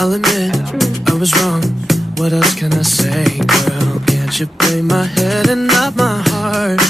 I'll admit I was wrong. What else can I say, girl? Can't you blame my head and not my heart?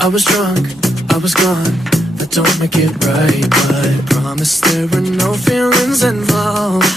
I was drunk, I was gone. I don't make it right, but I promise there were no feelings involved.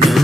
No.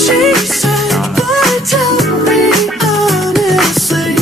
She said, "Boy, tell me honestly,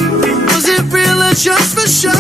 was it real or just for show?"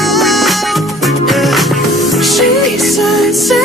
Yeah. She said.